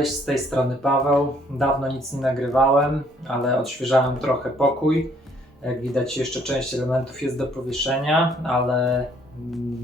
Cześć, z tej strony Paweł. Dawno nic nie nagrywałem, ale odświeżałem trochę pokój. Jak widać, jeszcze część elementów jest do powieszenia, ale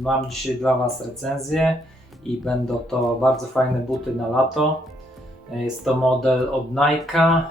mam dzisiaj dla Was recenzję i będą to bardzo fajne buty na lato. Jest to model od Nike,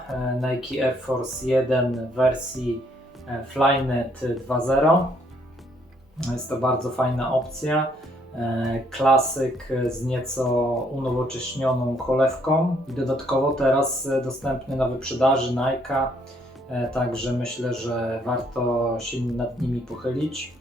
Nike Air Force 1 w wersji e, Flynet 2.0. Jest to bardzo fajna opcja. E, Klasyk z nieco unowocześnioną cholewką. I dodatkowo teraz e, dostępny na wyprzedaży Nike, e, także myślę, że warto się nad nimi pochylić.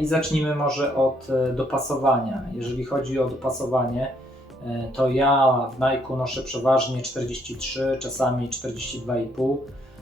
I zacznijmy może od dopasowania. Jeżeli chodzi o dopasowanie, to ja w Nike noszę przeważnie 43, czasami 42,5.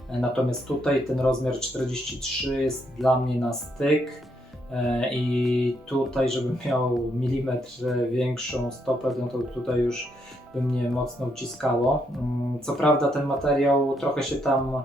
E, Natomiast tutaj ten rozmiar 43 jest dla mnie na styk. E, I tutaj, żebym miał milimetr większą stopę, no to tutaj już by mnie mocno uciskało. Mm, Co prawda, ten materiał trochę się tam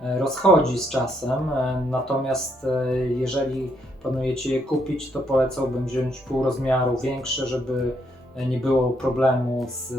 e, rozchodzi z czasem, e, natomiast jeżeli planujecie je kupić, to polecałbym wziąć pół rozmiaru większe, żeby nie było problemu z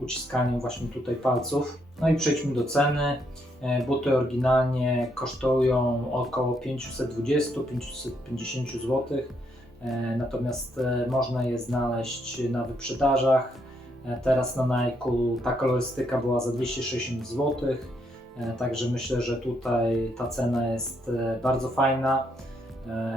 uciskaniem właśnie tutaj palców. No i przejdźmy do ceny. E, Buty oryginalnie kosztują około 520-550 zł, E, natomiast e, można je znaleźć na wyprzedażach. Teraz na Nike ta kolorystyka była za 260 zł, także myślę, że tutaj ta cena jest bardzo fajna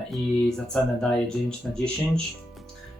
i za cenę daje 9 na 10.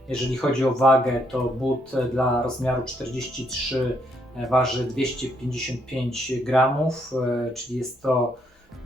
Jeżeli chodzi o wagę, to but dla rozmiaru 43 e, waży 255 gramów, e, czyli jest to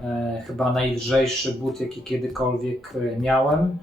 e, chyba najlżejszy but, jaki kiedykolwiek e, miałem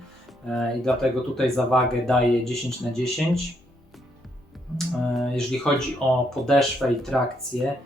e, i dlatego tutaj za wagę daję 10 na 10. E, Jeżeli chodzi o podeszwę i trakcję,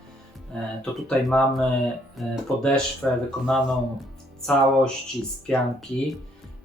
e, to tutaj mamy e, podeszwę wykonaną w całości z pianki.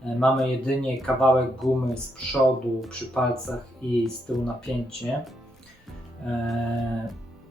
E, Mamy jedynie kawałek gumy z przodu przy palcach i z tyłu napięcie, e,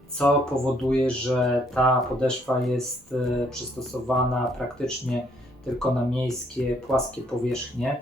co powoduje, że ta podeszwa jest e, przystosowana praktycznie tylko na miejskie, płaskie powierzchnie.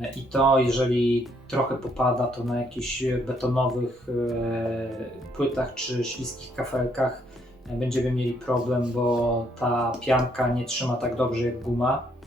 E, I to, jeżeli trochę popada, to na jakichś betonowych e, płytach czy śliskich kafelkach e, będziemy mieli problem, bo ta pianka nie trzyma tak dobrze jak guma.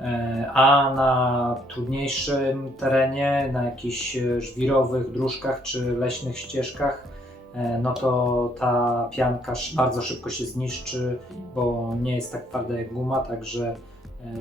E, A na trudniejszym terenie, na jakichś e, żwirowych dróżkach czy leśnych ścieżkach, e, no to ta pianka bardzo szybko się zniszczy, bo nie jest tak twarda jak guma, także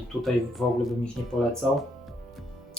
tutaj w ogóle bym ich nie polecał.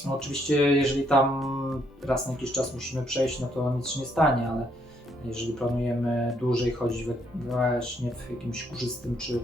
No, oczywiście, jeżeli tam raz na jakiś czas musimy przejść, no to nic się nie stanie, ale jeżeli planujemy dłużej chodzić właśnie w jakimś kurzystym czy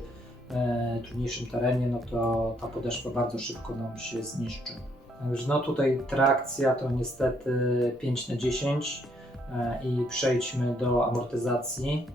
trudniejszym terenie, no to ta podeszwa bardzo szybko nam się zniszczy. Także no tutaj trakcja to niestety 5 na 10 e, i przejdźmy do amortyzacji.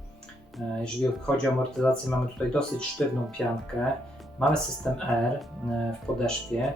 E, jeżeli chodzi o amortyzację, mamy tutaj dosyć sztywną piankę. Mamy system R e, w podeszwie.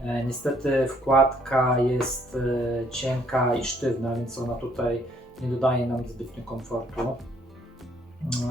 E, Niestety wkładka jest e, cienka i sztywna, więc ona tutaj nie dodaje nam zbytnio komfortu.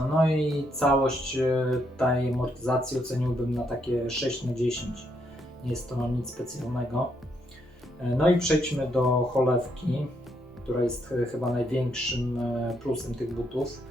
No i całość e, tej amortyzacji oceniłbym na takie 6 na 10. Nie jest to nic specjalnego. E, No i przejdźmy do cholewki, która jest ch- chyba największym e, plusem tych butów.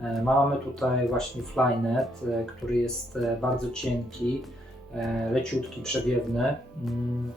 E, Mamy tutaj właśnie Flynet, e, który jest e, bardzo cienki, e, leciutki, przewiewny. Mm,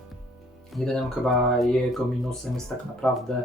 Jedynym chyba jego minusem jest tak naprawdę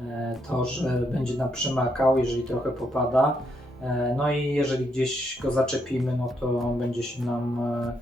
e, to, że będzie nam przymakał, jeżeli trochę popada. E, No i jeżeli gdzieś go zaczepimy, no to będzie się nam e,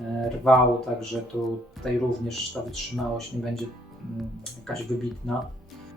e, rwał, także tu- tutaj również ta wytrzymałość nie będzie mm, jakaś wybitna.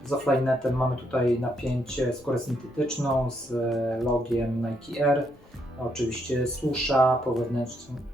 Za flynetem mamy tutaj napięcie skórę syntetyczną z logiem Nike Air. Oczywiście susza po,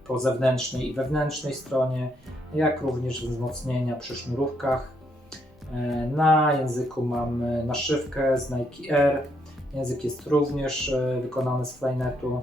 po zewnętrznej i wewnętrznej stronie, jak również wzmocnienia przy sznurówkach. Na języku mamy naszywkę z Nike Air. Język jest również e, wykonany z flynetu.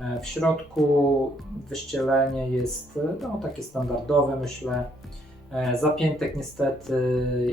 E, W środku wyścielenie jest e, no, takie standardowe, myślę. Zapiętek niestety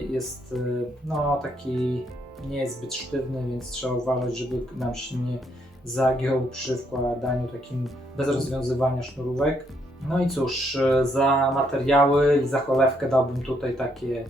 jest no, taki nie jest zbyt sztywny, więc trzeba uważać, żeby nam się nie zagiął przy wkładaniu takim bez rozwiązywania sznurówek. No i cóż, za materiały i za cholewkę dałbym tutaj takie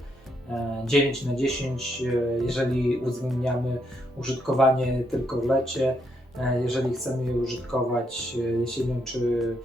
9 na 10, e, jeżeli uwzględniamy użytkowanie tylko w lecie. E, Jeżeli chcemy je użytkować e, jesienią czy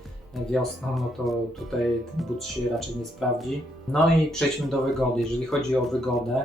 wiosną, no to tutaj ten but się raczej nie sprawdzi. No i przejdźmy do wygody. Jeżeli chodzi o wygodę,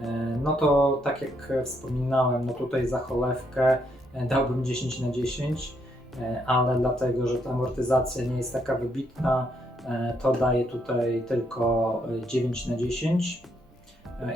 e, no to tak jak wspominałem, no tutaj za cholewkę e, dałbym 10 na 10, e, ale dlatego, że ta amortyzacja nie jest taka wybitna, e, to daję tutaj tylko e, 9 na 10.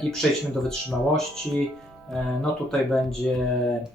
I przejdźmy do wytrzymałości. E, No tutaj będzie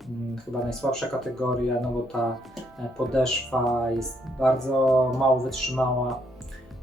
mm, chyba najsłabsza kategoria, no bo ta e, podeszwa jest bardzo mało wytrzymała.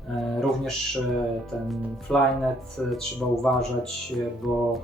E, Również ten flynet trzeba uważać, bo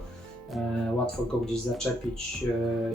łatwo go gdzieś zaczepić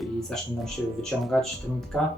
i zacznie nam się wyciągać ta nitka.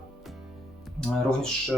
Również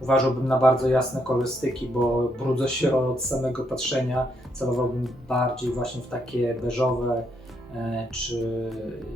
uważałbym na bardzo jasne kolorystyki, bo brudzę się od samego patrzenia. Celowałbym bardziej właśnie w takie beżowe e, czy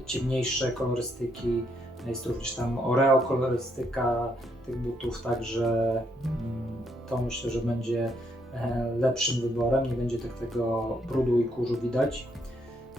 ciemniejsze kolorystyki. Jest również tam oreo kolorystyka tych butów, także mm, to myślę, że będzie e, lepszym wyborem. Nie będzie tak tego brudu i kurzu widać.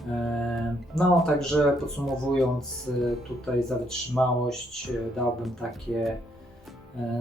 E, No, także podsumowując, tutaj za wytrzymałość dałbym takie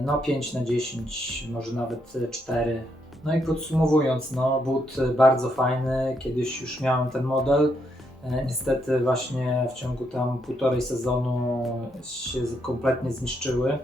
no 5 na 10, może nawet e, 4. No i podsumowując, no but e, bardzo fajny, kiedyś już miałem ten model. E, Niestety właśnie w ciągu tam półtorej sezonu się kompletnie zniszczyły.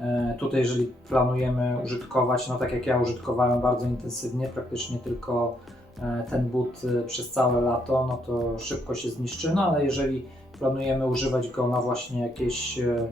E, Tutaj jeżeli planujemy użytkować, no tak jak ja użytkowałem bardzo intensywnie, praktycznie tylko e, ten but e, przez całe lato, no to szybko się zniszczy, no ale jeżeli planujemy używać go na właśnie jakieś e,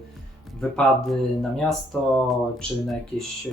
wypady na miasto, czy na jakieś e,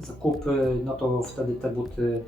zakupy, no to wtedy te buty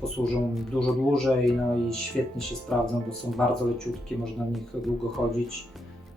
posłużą dużo dłużej, no i świetnie się sprawdzą, bo są bardzo leciutkie, można w nich długo chodzić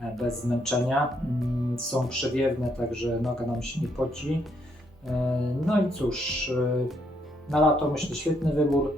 e, bez zmęczenia. Mm, Są przewiewne, także noga nam się nie poci. E, No i cóż, na lato myślę świetny wybór.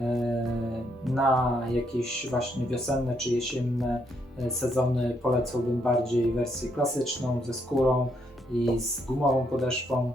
E, Na jakieś właśnie wiosenne czy jesienne e, sezony polecałbym bardziej wersję klasyczną ze skórą i z gumową podeszwą.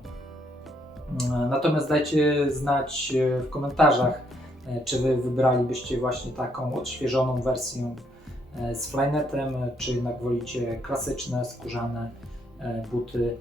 E, Natomiast dajcie znać w komentarzach, czy Wy wybralibyście właśnie taką odświeżoną wersję z flynetem, czy jednak wolicie klasyczne, skórzane buty.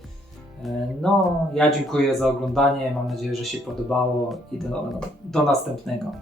E, No, ja dziękuję za oglądanie. Mam nadzieję, że się podobało i do, do następnego.